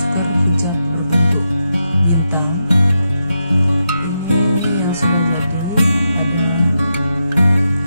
masker hijab berbentuk bintang. Ini yang sudah jadi ada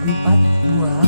empat buah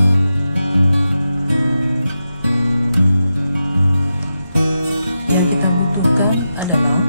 yang kita butuhkan adalah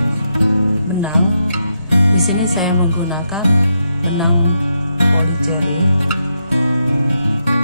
benang. Di sini saya menggunakan benang polycherry.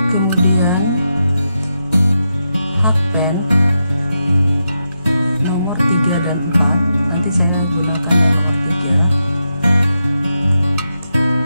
Kemudian hakpen nomor 3 dan 4 nanti saya gunakan yang nomor 3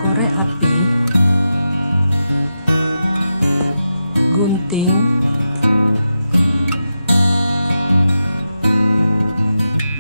korek api. Gunting.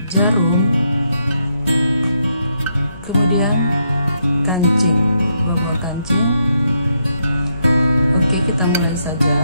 Jarum. Kemudian kancing. Dua buah kancing. Oke kita mulai saja.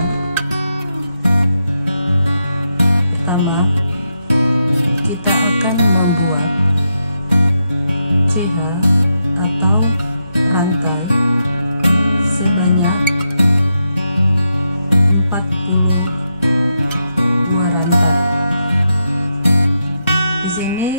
Pertama kita akan membuat CH atau rantai sebanyak 40 buah rantai. Di sini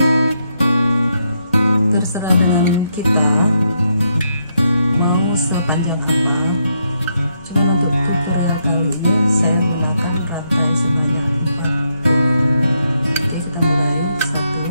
terserah dengan kita mau sepanjang apa. Cuman untuk tutorial kali ini saya gunakan rantai sebanyak 40 kita mulai. Satu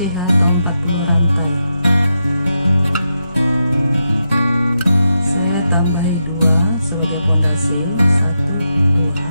CH atau 40 rantai. Saya tambahi dua sebagai fondasi. Satu dua.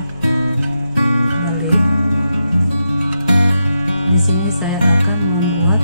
Balik. Di sini saya akan membuat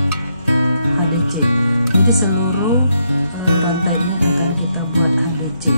HDC jadi seluruh e, rantai ini akan kita buat HDC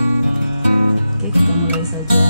oke kita mulai saja.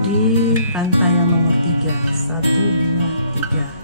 Di rantai yang nomor 3 1 2 3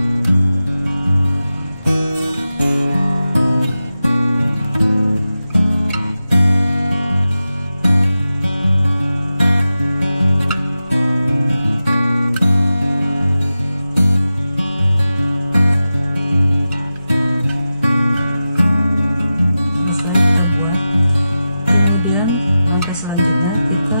kemudian langkah selanjutnya kita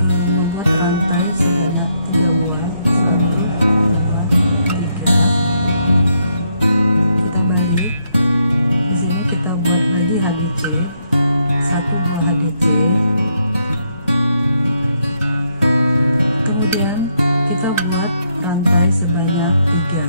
eh, membuat rantai sebanyak tiga buah. Satu dua tiga. Kita balik. Di sini kita buat lagi HDC satu buah HDC kemudian kita buat rantai sebanyak tiga.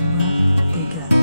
Dua tiga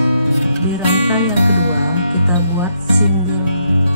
di rantai yang kedua kita buat single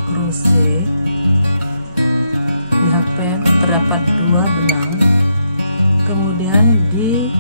crochet. Di hakpen terdapat dua benang. Kemudian di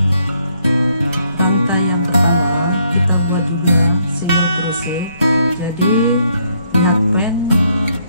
rantai yang pertama kita buat juga single crochet. Jadi di hakpen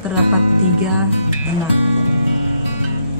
terdapat tiga benang.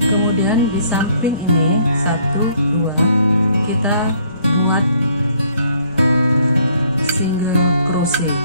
Kemudian di samping ini satu dua kita buat single crochet.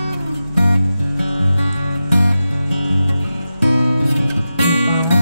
Empat.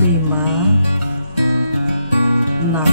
Lima. Enam.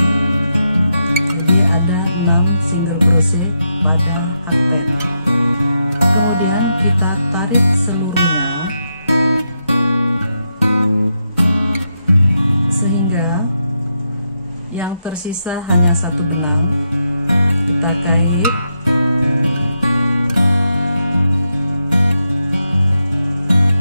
Jadi ada enam single crochet pada hakpen kemudian kita tarik seluruhnya. Sehingga yang tersisa hanya satu benang kita kait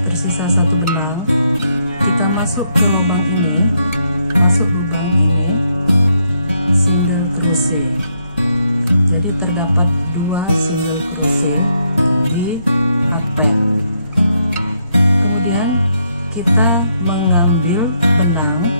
tersisa satu benang. Kita masuk ke lubang ini. Masuk lubang ini. Single crochet. Jadi terdapat dua single crochet di hakpen kemudian kita mengambil benang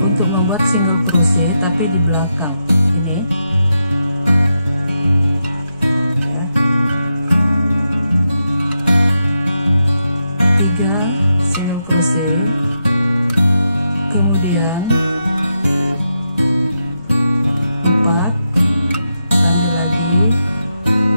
untuk membuat single crochet tapi di belakang. Ini tiga single crochet. Kemudian empat tambah lagi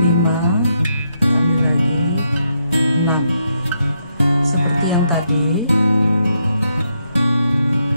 lima tambah lagi enam. Seperti yang tadi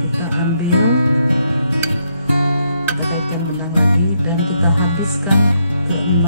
kita ambil kita kaitkan benang lagi dan kita habiskan ke 6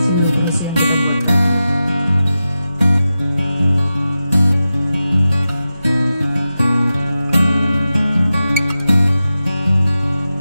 single crochet yang kita buat tadi.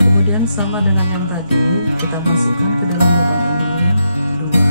Kemudian sama dengan yang tadi kita masukkan ke dalam lubang ini. Dua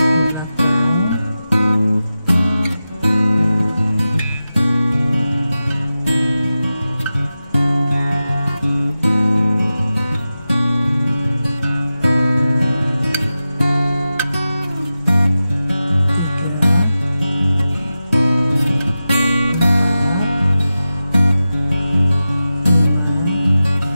di belakang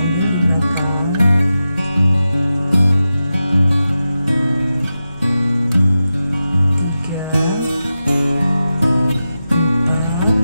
ambil di belakang. Tiga empat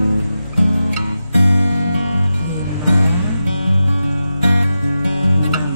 lima enam.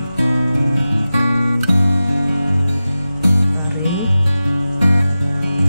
Tarik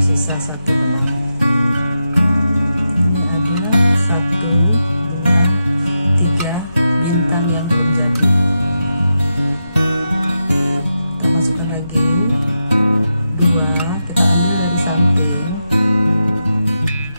sisa satu benang. Ini ada satu dua tiga bintang yang belum jadi. Kita masukkan lagi. Dua kita ambil dari samping.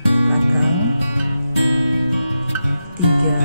Belakang. Tiga.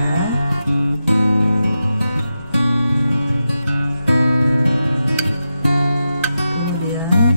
Kemudian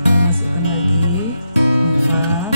kita masukkan lagi. Empat.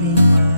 Lima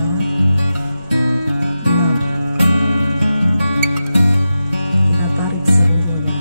tarik seluruhnya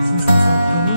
sisa satu.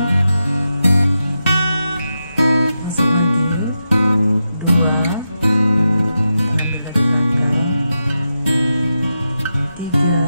Masuk lagi. Dua. Ambil dari belakang. Tiga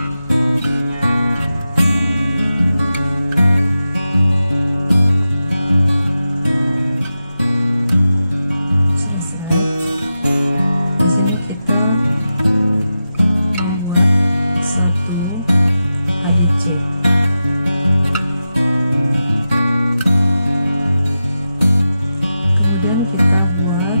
kemudian kita buat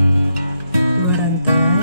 dua rantai.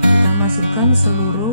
Kita masukkan seluruh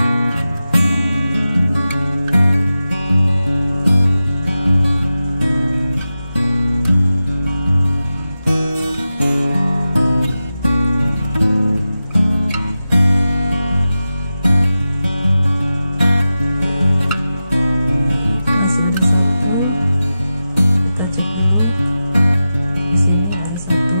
sini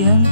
kemudian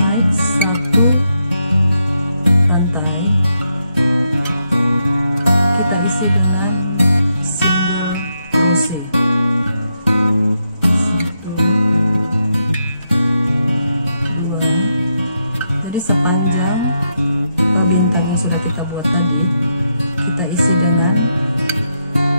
naik satu rantai. Kita isi dengan single crochet. Satu dua. Jadi sepanjang bintang yang sudah kita buat tadi kita isi dengan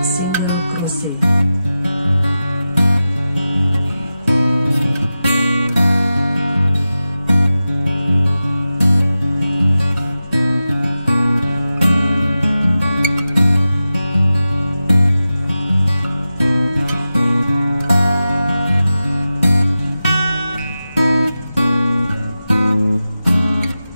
single crochet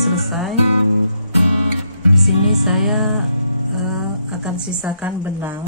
selesai. Di sini saya uh, akan sisakan benang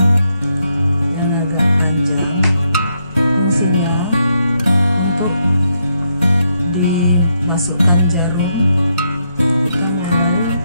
yang agak panjang. Fungsinya untuk dimasukkan jarum. Kita mulai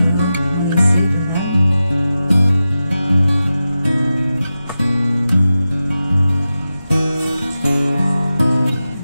uh, mengisi dengan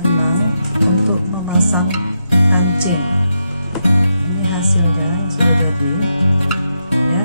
benang untuk memasang kancing ini hasilnya yang sudah jadi ya.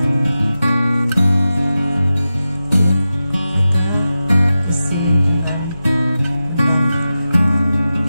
Oke kita isi dengan benang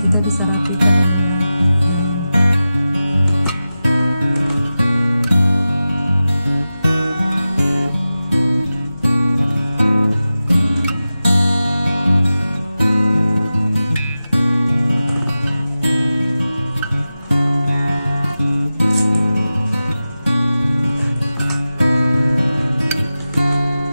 kita bisa rapikan ini ya